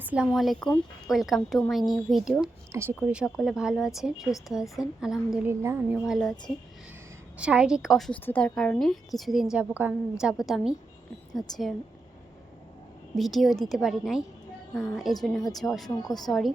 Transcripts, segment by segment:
আসসালামু আলাইকুম। Welcome to my new video আশা করি সকলে ভালো আছেন, সুস্থ আছেন। আলহামদুলিল্লাহ, আমিও ভালো আছি। শারীরিক অসুস্থতার কারণে কিছুদিন যাব যাবত আমি হচ্ছে ভিডিও দিতে পারি নাই। এই জন্য হচ্ছে অসংখ্য সরি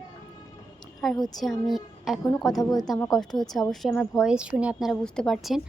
আর হচ্ছে আমি এখনও কথা বলতে আমার কষ্ট হচ্ছে। অবশ্যই আমার ভয়েস শুনে আপনারা বুঝতে পারছেন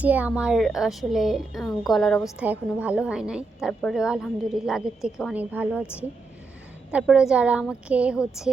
যে আমার আসলে গলার অবস্থা এখনও ভালো হয় নাই। তারপরেও আলহামদুলিল্লাহ আগের থেকে অনেক ভালো আছি। তারপরে যারা আমাকে হচ্ছে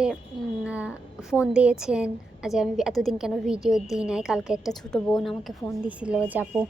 ফোন দিয়েছেন যে আমি এতদিন কেন ভিডিও দিই নাই, কালকে একটা ছোট বোন আমাকে ফোন দিছিল যে, আপু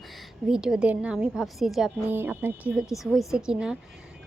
ভিডিও দেন না। আমি ভাবছি যে, আপনি, আপনার কী কিছু হয়েছে কি না?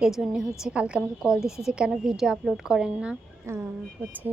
এই জন্যে হচ্ছে কালকে আমাকে কল দিছে যে, কেন ভিডিও আপলোড করেন না? হচ্ছে,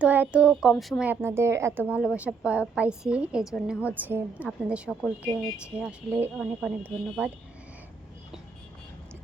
তো এত কম সময় আপনাদের এত ভালোবাসা পাইছি এই জন্যে হচ্ছে আপনাদের সকলকে হচ্ছে আসলে অনেক অনেক ধন্যবাদ।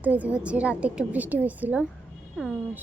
তো এই যে হচ্ছে রাতে একটু বৃষ্টি হয়েছিল।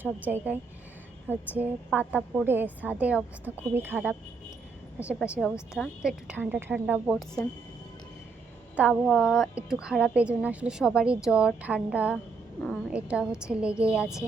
সব জায়গায় হচ্ছে পাতা পড়ে, ছাদের অবস্থা খুবই খারাপ, আশেপাশের অবস্থা। তো একটু ঠান্ডা ঠান্ডা পড়ছে। তো আবহাওয়া একটু খারাপ এই জন্য আসলে সবারই জ্বর, ঠান্ডা এটা হচ্ছে লেগেই আছে।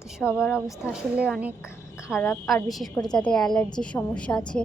তো সবার অবস্থা আসলে অনেক খারাপ, আর বিশেষ করে যাদের অ্যালার্জির সমস্যা আছে,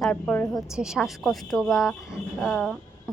তারপরে হচ্ছে শ্বাসকষ্ট বা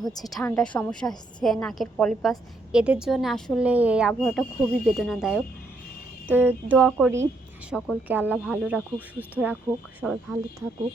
হচ্ছে ঠান্ডার সমস্যা আসছে নাকের পলিপাস, এদের জন্য আসলে এই আবহাওয়াটা খুবই বেদনাদায়ক। তো দোয়া করি সকলকে আল্লাহ ভালো রাখুক, সুস্থ রাখুক, সবাই ভালো থাকুক,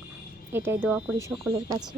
এটাই দোয়া করি সকলের কাছে।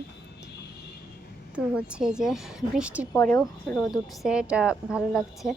তো হচ্ছে যে বৃষ্টির পরেও রোদ উঠছে, এটা ভালো লাগছে।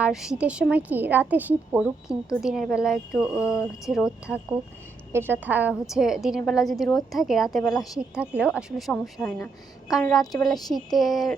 আর শীতের সময় কি? রাতে শীত পড়ুক, কিন্তু দিনের বেলা একটু হচ্ছে রোদ থাকুক। এটা হচ্ছে দিনের বেলা যদি রোদ থাকে, রাতের বেলা শীত থাকলেও আসলে সমস্যা হয় না। কারণ রাত্রেবেলা শীতের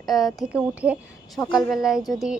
থেকে উঠে সকালবেলায় যদি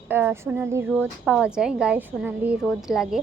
সোনালি রোদ পাওয়া যায়, গায়ে সোনালি রোদ লাগে,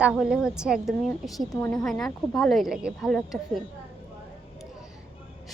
তাহলে হচ্ছে একদমই শীত মনে হয় না, আর খুব ভালোই লাগে, ভালো একটা ফিল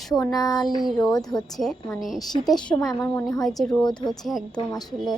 সোনালি রোদ হচ্ছে মানে শীতের সময় আমার মনে হয় যে রোদ হচ্ছে একদম আসলে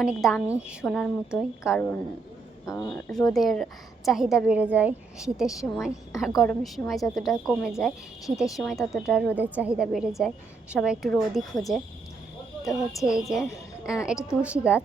অনেক দামি সোনার মতোই, কারণ রোদের চাহিদা বেড়ে যায় শীতের সময়, আর গরমের সময় যতটা কমে যায়, শীতের সময় ততটা রোদের চাহিদা বেড়ে যায়। সবাই একটু রোদই খোঁজে। তো হচ্ছে এই যে এটা তুলসী গাছ।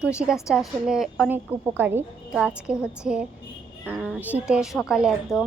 তুলসী গাছটা আসলে অনেক উপকারী। তো আজকে হচ্ছে শীতের সকালে একদম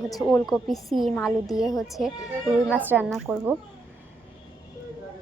হচ্ছে ওলকপি, সিম, আলু দিয়ে হচ্ছে রুই মাছ রান্না করব।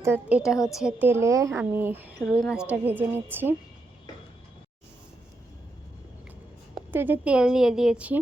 তো এটা হচ্ছে তেলে আমি রুই মাছটা ভেজে নিচ্ছি। তো যে তেল দিয়ে দিয়েছি,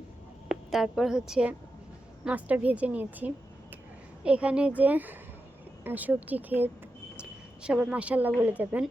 তারপর হচ্ছে মাছটা ভেজে নিয়েছি। এখানে যে সবজি ক্ষেত সবাই মাসাল্লাহ বলে যাবেন।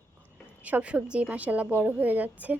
সব সবজি মাসাল্লাহ বড় হয়ে যাচ্ছে।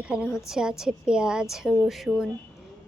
এখানে হচ্ছে আছে পেঁয়াজ, রসুন,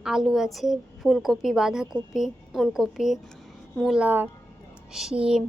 আলু আছে, ফুলকপি, বাঁধাকপি, ওলকপি, মূলা, শিম,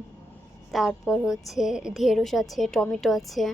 তারপর হচ্ছে ঢেঁড়স আছে, টমেটো আছে।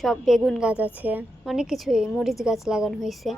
সব বেগুন গাছ আছে, অনেক কিছুই, মরিচ গাছ লাগানো হয়েছে,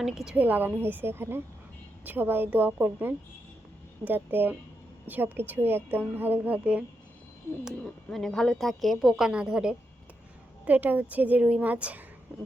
অনেক কিছুই লাগানো হয়েছে এখানে। সবাই দোয়া করবেন যাতে সব কিছুই একদম ভালোভাবে মানে ভালো থাকে, পোকা না ধরে। তো এটা হচ্ছে যে রুই মাছ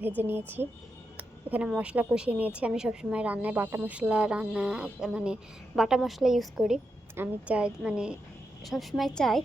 ভেজে নিয়েছি। এখানে মশলা কষিয়ে নিয়েছি। আমি সবসময় রান্নায় বাটা মশলা, রান্না মানে বাটা মশলা ইউজ করি। আমি চাই মানে সবসময় চাই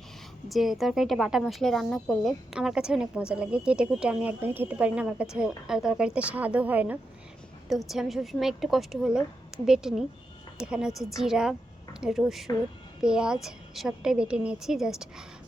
যে তরকারিটা বাটা মশলায় রান্না করলে আমার কাছে অনেক মজা লাগে। কেটে কুটে আমি একদমই খেতে পারি না, আমার কাছে তরকারিতে স্বাদও হয় না। তো হচ্ছে আমি সবসময় একটু কষ্ট হলেও বেটে নিই। এখানে হচ্ছে জিরা, রসুন, পেঁয়াজ সবটাই বেটে নিয়েছি। জাস্ট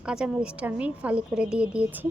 কাঁচামরিচটা আমি ফালি করে দিয়ে দিয়েছি।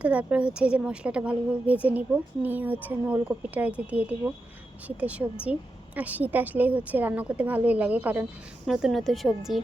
তো তারপরে হচ্ছে যে মশলাটা ভালোভাবে ভেজে নিব। নিয়ে হচ্ছে আমি ওলকপিটা যে দিয়ে দেবো, শীতের সবজি। আর শীত আসলেই হচ্ছে রান্না করতে ভালোই লাগে, কারণ নতুন নতুন সবজি,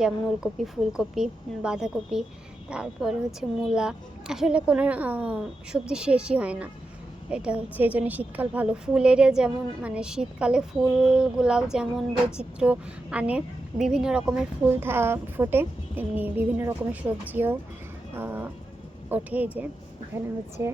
যেমন ওলকপি, ফুলকপি বাঁধাকপি, তারপরে হচ্ছে মূলা, আসলে কোনো সবজি শেষই হয় না। এটা হচ্ছে এই জন্য শীতকাল ভালো। ফুলেরও যেমন মানে শীতকালে ফুলগুলাও যেমন বৈচিত্র্য আনে, বিভিন্ন রকমের ফুল ফোটে, তেমনি বিভিন্ন রকমের সবজিও ওঠে যে, এখানে হচ্ছে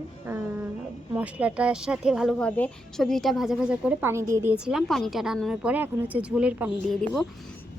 মশলাটার সাথে ভালোভাবে সবজিটা ভাজা ভাজা করে পানি দিয়ে দিয়েছিলাম। পানিটা রান্নানোর পরে এখন হচ্ছে ঝোলের পানি দিয়ে দিব।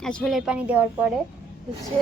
আর ঝোলের পানি দেওয়ার পরে হচ্ছে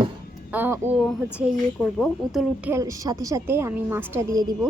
ও হচ্ছে ইয়ে করব। উতল উঠে সাথে সাথে আমি মাছটা দিয়ে দিব।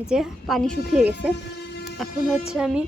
এই যে, পানি শুকিয়ে গেছে। এখন হচ্ছে আমি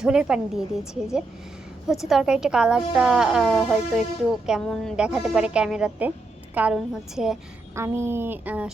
ঝোলের পানি দিয়ে দিয়েছি। এই যে, হচ্ছে তরকারিটা কালারটা হয়তো একটু কেমন দেখাতে পারে ক্যামেরাতে। কারণ হচ্ছে আমি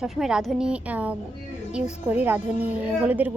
সবসময় রাঁধুনি ইউজ করি, রাঁধুনি, হলুদের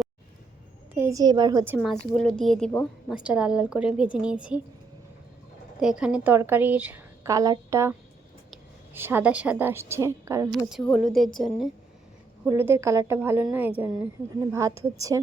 তো এই যে এবার হচ্ছে মাছগুলো দিয়ে দিব। মাছটা লাল লাল করে ভেজে নিয়েছি। তো এখানে তরকারির কালারটা সাদা সাদা আসছে, কারণ হচ্ছে হলুদের জন্যে। হলুদের কালারটা ভালো না, এই জন্য। এখানে ভাত হচ্ছে।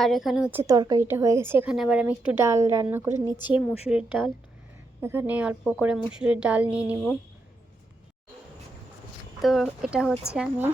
আর এখানে হচ্ছে তরকারিটা হয়ে গেছে। এখানে আবার আমি একটু ডাল রান্না করে নিচ্ছি, মুসুরির ডাল। এখানে অল্প করে মুসুরির ডাল নিয়ে নিব। তো এটা হচ্ছে আমি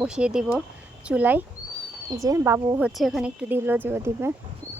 বসিয়ে দিব চুলায়। যে বাবু হচ্ছে এখানে একটু দিল ও দিবে।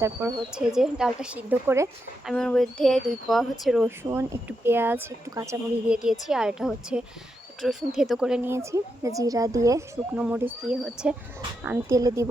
তারপর হচ্ছে যে ডালটা সিদ্ধ করে আমি ওর মধ্যে দুই কোয়া হচ্ছে রসুন, একটু পেঁয়াজ, একটু কাঁচামরিচ দিয়ে দিয়েছি, আর এটা হচ্ছে একটু রসুন থেতো করে নিয়েছি। জিরা দিয়ে, শুকনো মরিচ দিয়ে হচ্ছে আমি তেলে দিব।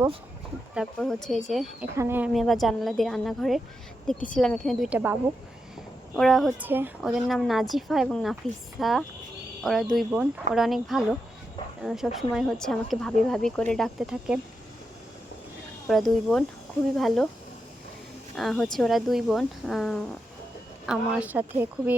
তারপর হচ্ছে যে এখানে আমি আবার জানালা দিয়ে রান্নাঘরে দেখতেছিলাম এখানে দুইটা বাবু। ওরা হচ্ছে ওদের নাম নাজিফা এবং নাফিসা। ওরা দুই বোন, ওরা অনেক ভালো। সব সময় হচ্ছে আমাকে ভাবি ভাবি করে ডাকতে থাকে। ওরা দুই বোন, খুবই ভালো। হচ্ছে ওরা দুই বোন। আমার সাথে খুবই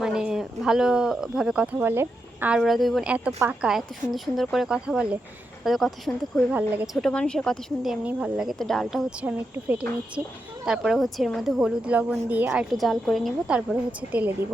মানে ভালোভাবে কথা বলে। আর ওরা দুই বোন এত পাকা, এত সুন্দর সুন্দর করে কথা বলে। ওদের কথা শুনতে খুবই ভালো লাগে। ছোট মানুষের কথা শুনতে এমনিই ভালো লাগে। তো ডালটা হচ্ছে আমি একটু ফেটে নিচ্ছি। তারপরে হচ্ছে এর মধ্যে হলুদ লবণ দিয়ে আর একটু জাল করে নিব। তারপরে হচ্ছে তেলে দিব।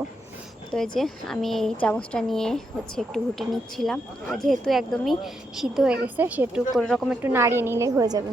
তো এই যে আমি এই চামচটা নিয়ে হচ্ছে একটু ঘুটে নিচ্ছিলাম। যেহেতু একদমই সিদ্ধ হয়ে গেছে সেটু কোনো রকম একটু নাড়িয়ে নিলেই হয়ে যাবে।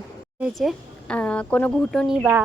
এই যে কোনো ঘুটনি বা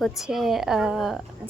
হচ্ছে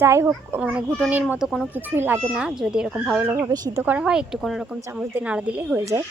যাই হোক মানে ঘুটনির মতো কোনো কিছুই লাগে না। যদি এরকম ভালোভাবে সিদ্ধ করা হয়, একটু কোনো রকম চামচ দিয়ে নাড়া দিলে হয়ে যায়।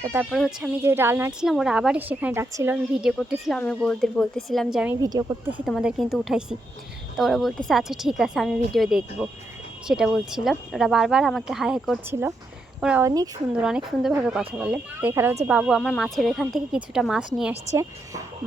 তো তারপরে হচ্ছে আমি যে ডাল নাড়ছিলাম, ওরা আবার সেখানে ডাকছিল। আমি ভিডিও করতেছিলাম, আমি ওদের বলতেছিলাম যে আমি ভিডিও করতেছি, তোমাদের কিন্তু উঠাইছি। তো ওরা বলতেছে আচ্ছা ঠিক আছে, আমি ভিডিও দেখব। সেটা বলছিল। ওরা বারবার আমাকে হাই হাই করছিল। ওরা অনেক সুন্দর, অনেক সুন্দরভাবে কথা বলে। তো এখানে হচ্ছে বাবু আমার মাছের এখান থেকে কিছুটা মাছ নিয়ে আসছে।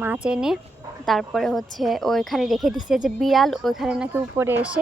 মাছ এনে তারপরে হচ্ছে ও এখানে রেখে দিছে যে বিড়াল ওইখানে নাকি উপরে এসে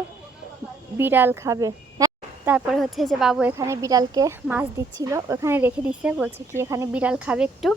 বিড়াল খাবে। হ্যাঁ তারপরে হচ্ছে যে বাবু এখানে বিড়ালকে মাছ দিচ্ছিল। ওখানে রেখে দিছে, বলছে কি এখানে বিড়াল খাবে একটু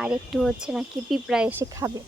আর একটু হচ্ছে নাকি পিঁপড়া এসে খাবে।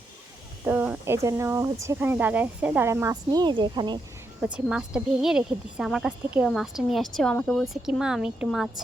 তো এই জন্য হচ্ছে এখানে দাঁড়ায় এসে দাঁড়ায় মাছ নিয়ে যে এখানে হচ্ছে মাছটা ভেঙে রেখে দিছে। আমার কাছ থেকে মাছটা নিয়ে আসছে। ও আমাকে বলছে কি, মা, আমি একটু মাছ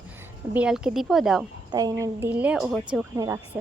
বিড়ালকে দিব, দাও। তাই এনে দিলে ও হচ্ছে ওখানে রাখছে।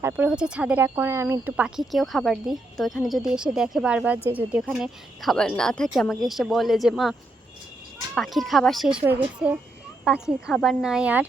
তারপরে হচ্ছে ছাদের এক কোণে আমি একটু পাখিকেও খাবার দিই। তো এখানে যদি এসে দেখে বারবার যে যদি ওখানে খাবার না থাকে, আমাকে এসে বলে যে, মা, পাখির খাবার শেষ হয়ে গেছে। পাখির খাবার নাই আর।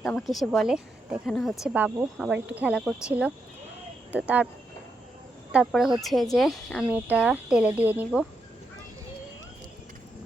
তো আমাকে এসে বলে। তো এখানে হচ্ছে বাবু আবার একটু খেলা করছিল। তো তার, তারপরে হচ্ছে যে আমি এটা তেলে দিয়ে নিব।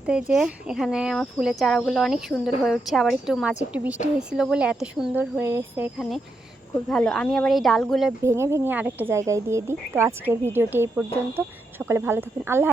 তো এই যে এখানে আমার ফুলের চারাগুলো অনেক সুন্দর হয়ে উঠছে। আবার একটু মাছ একটু বৃষ্টি হয়েছিল বলে এত সুন্দর হয়ে এসে এখানে। খুব ভালো। আমি আবার এই ডালগুলো ভেঙে ভেঙে আরেকটা জায়গায় দিয়ে দিই। তো আজকের ভিডিওটি এই পর্যন্ত। সকলে ভালো থাকুন। আল্লাহ